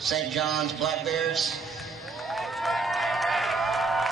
St. John's Black Bears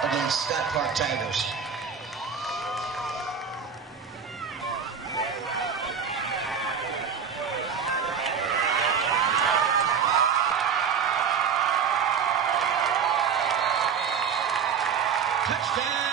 against Scott Park Tigers. Touchdown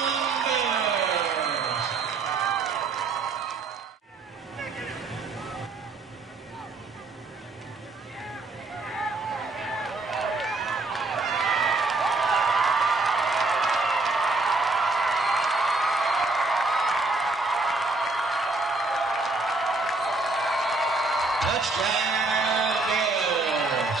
Touchdown Bears!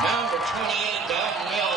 Number 28, Dalton Mills.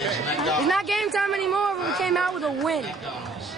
It's not game time anymore. We came out with a win.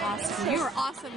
Awesome. You were awesome.